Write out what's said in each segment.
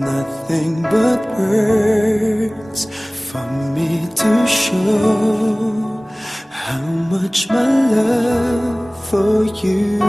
nothing but words for me to show how much my love for you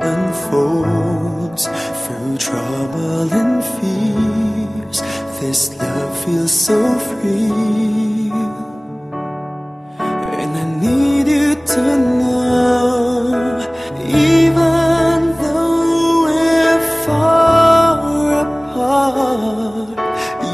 unfolds through trouble and fears. This love feels so free,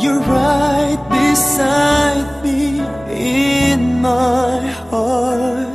you're right beside me in my heart.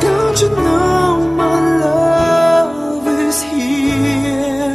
Don't you know my love is here?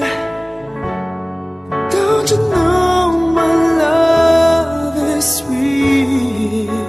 Don't you know my love is real?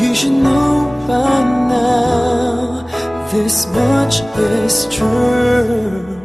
You should know by now this much is true.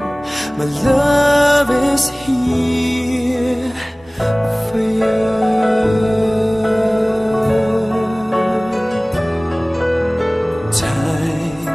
My love is here for you. Time,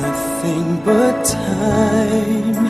nothing but time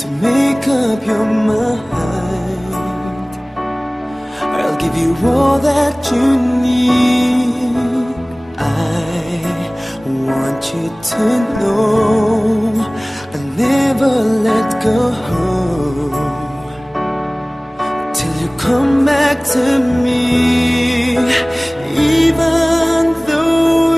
to make up your mind. I'll give you all that you need. I want you to know I'll never let go come back to me.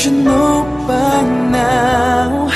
Should know by now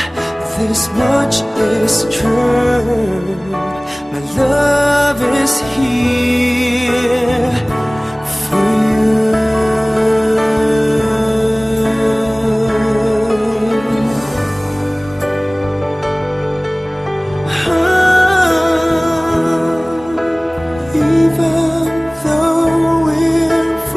this much is true. My love is here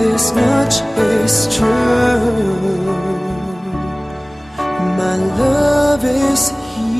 this much is true. My love is here.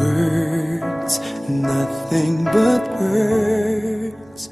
Words, nothing but words.